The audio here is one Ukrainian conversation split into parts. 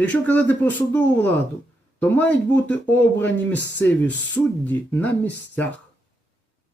Якщо казати про судову владу, то мають бути обрані місцеві судді на місцях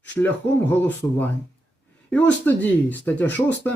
шляхом голосування. І ось тоді стаття 6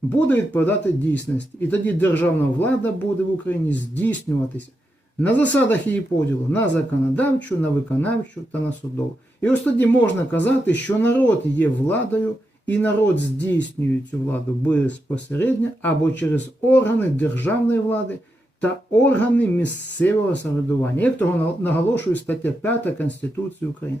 буде відповідати дійсності. І тоді державна влада буде в Україні здійснюватися на засадах її поділу на законодавчу, на виконавчу та на судову. І ось тоді можна казати, що народ є владою, і народ здійснює цю владу безпосередньо або через органи державної влади та органи місцевого самоврядування, як того наголошує стаття 5 Конституції України.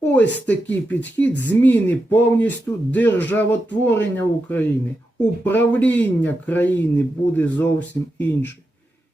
Ось такий підхід зміни повністю державотворення України, управління країни буде зовсім інше.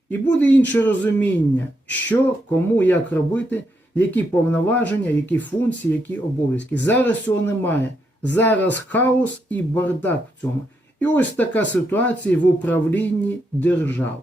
І буде інше розуміння, що, кому, як робити, які повноваження, які функції, які обов'язки. Зараз цього немає. Зараз хаос і бардак в цьому. І ось така ситуація в управлінні держави.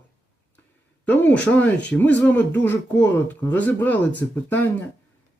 Тому, шановні, ми з вами дуже коротко розібрали це питання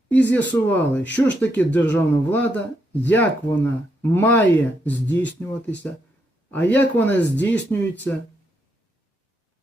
і з'ясували, що ж таке державна влада, як вона має здійснюватися, а як вона здійснюється,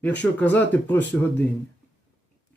якщо казати про сьогодення.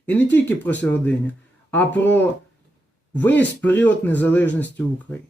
І не тільки про сьогодення, а про весь період незалежності України.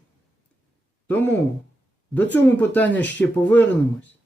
Тому до цього питання ще повернемось.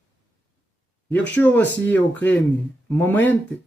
Якщо у вас є окремі моменти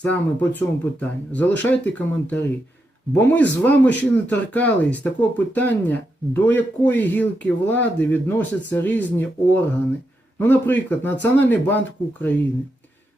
саме по цьому питанню, залишайте коментарі. Бо ми з вами ще не торкались такого питання, до якої гілки влади відносяться різні органи. Ну, наприклад, Національний банк України.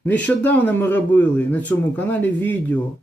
Нещодавно ми робили на цьому каналі відео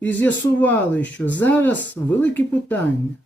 і з'ясували, що зараз велике питання,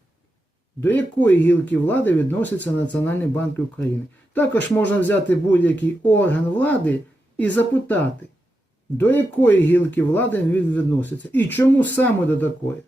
до якої гілки влади відноситься Національний банк України. Також можна взяти будь-який орган влади і запитати, до якої гілки влади він відноситься і чому саме до такої.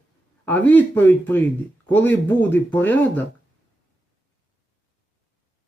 А відповідь прийде, коли буде порядок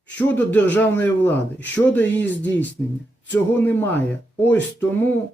щодо державної влади, щодо її здійснення. Цього немає. Ось тому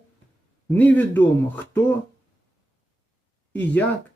невідомо, хто і як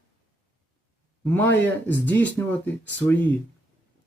має здійснювати свої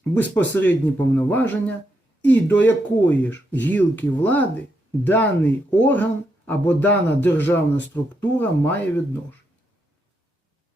безпосередні повноваження і до якої ж гілки влади даний орган або дана державна структура має відношення.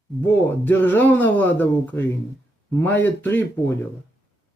Бо державна влада в Україні має три поділи: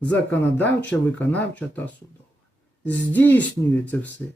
законодавча, виконавча та судова. Здійснює це все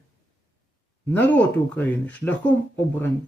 народ України шляхом обрання.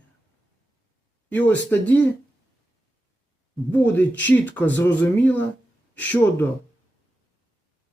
І ось тоді буде чітко зрозуміло щодо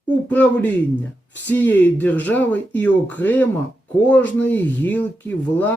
управління всієї держави і окремо кожної гілки влади.